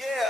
Silence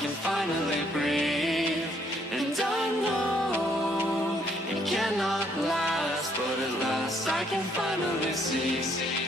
can finally breathe. And I know it cannot last, but at last I can finally see.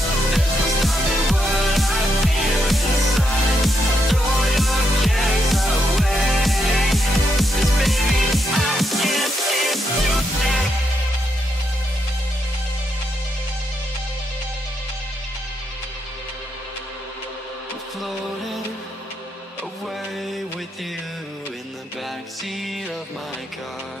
Away with you in the backseat of my car.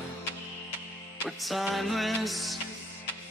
We're timeless,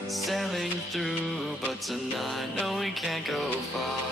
sailing through, but tonight, no, we can't go far.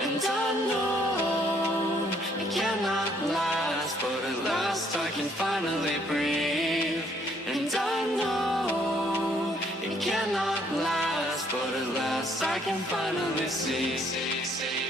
And I know it cannot last, but at last I can finally breathe. And I know it cannot last, but at last I can finally see.